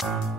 Peace.